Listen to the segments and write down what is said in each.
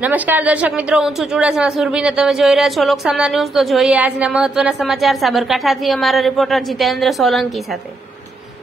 નમસ્કાર દર્શક મિત્રો, હું છું ચુડાસમા સુરભીને તમે જોઈ રહ્યા છો લોકસામના ન્યૂઝ. તો જોઈએ આજના મહત્વના સમાચાર. સાબરકાંઠાથી અમારા રિપોર્ટર જીતેન્દ્ર સોલંકી સાથે.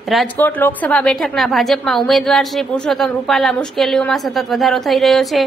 રાજકોટ લોકસભા બેઠકના ભાજપમાં ઉમેદવાર શ્રી પુરુષોત્તમ રૂપાલા મુશ્કેલીઓમાં સતત વધારો થઈ રહ્યો છે.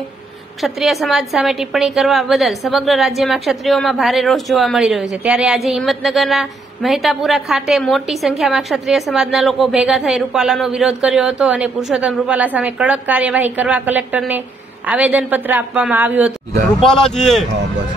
ક્ષત્રિય સમાજ સામે ટિપ્પણી કરવા બદલ સમગ્ર રાજ્યમાં ક્ષત્રિયોમાં ભારે રોષ જોવા મળી રહ્યો છે. ત્યારે આજે હિંમતનગરના મહેતાપુરા ખાતે મોટી સંખ્યામાં ક્ષત્રિય સમાજના લોકો ભેગા થઈ રૂપાલાનો વિરોધ કર્યો હતો અને પુરુષોત્તમ રૂપાલા સામે કડક કાર્યવાહી કરવા કલેક્ટરને આવેદનપત્ર આપવામાં આવ્યું હતું. રૂપાલાજીએ હા બસ.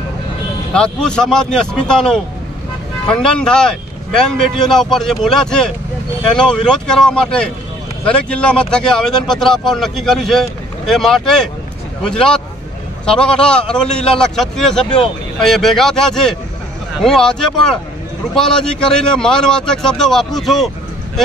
રાજપૂત સમાજની અસ્મિતાનું ખંડન થાય બેન બેટીઓના ઉપર જે બોલ્યા છે એનો વિરોધ કરવા માટે દરેક જિલ્લા મથકે આવેદનપત્ર આપવાનું નક્કી કર્યું છે. એ માટે ગુજરાત સાબરકાંઠા અરવલ્લી જિલ્લાના ક્ષત્રિય સભ્યો અહીંયા ભેગા થયા છે. હું આજે પણ રૂપાલાજી કરીને માનવાચક શબ્દ વાપરું છું.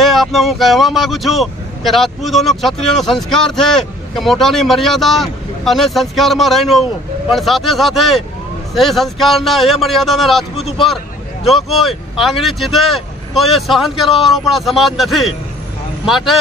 એ આપને હું કહેવા માગું છું કે રાજપૂતોનો ક્ષત્રિયનો સંસ્કાર છે. કે મોટાની મર્યાદા અને સંસ્કારમાં રહીને હોવું. પણ સાથે સાથે એ સંસ્કારના, એ મર્યાદાના રાજપૂત ઉપર જો કોઈ આંગળી ચીધે, તો એ સહન કરવાવાળો પણ આ સમાજ નથી. માટે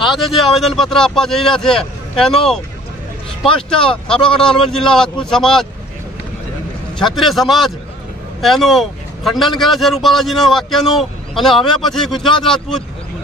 આજે જે આવેદનપત્ર આપવા જઈ રહ્યા છે, એનો સ્પષ્ટ સાબરકાંઠા અરવલ્લી જિલ્લા રાજપૂત સમાજ, ક્ષત્રિય સમાજ, એનું ખંડન કરે છે રૂપાલાજીના વાક્યનું. અને હવે પછી ગુજરાત રાજપૂત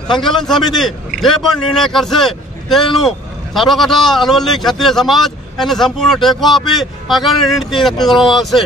સંકલન સમિતિ જે પણ નિર્ણય કરશે, તેનું સાબરકાંઠા અરવલ્લી ક્ષત્રિય સમાજ એને સંપૂર્ણ ટેકો આપી આગળની નીતિ નક્કી કરવામાં આવશે.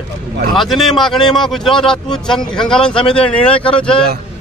આજની માગણીમાં ગુજરાત રાજપૂત સંકલન સમિતિએ નિર્ણય કર્યો છે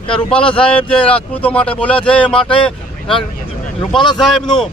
કે રૂપાલા સાહેબ જે રાજપૂતો માટે બોલ્યા છે એ માટે રૂપાલા સાહેબનું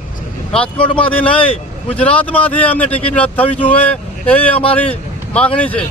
રાજકોટમાંથી નહીં ગુજરાતમાંથી એમને ટિકિટ રદ થવી જોઈએ એ અમારી માગણી છે.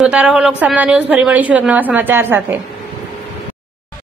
જોતા રહો લોકસામના ન્યૂઝ ફરી મળીશું એક નવા સમાચાર સાથે.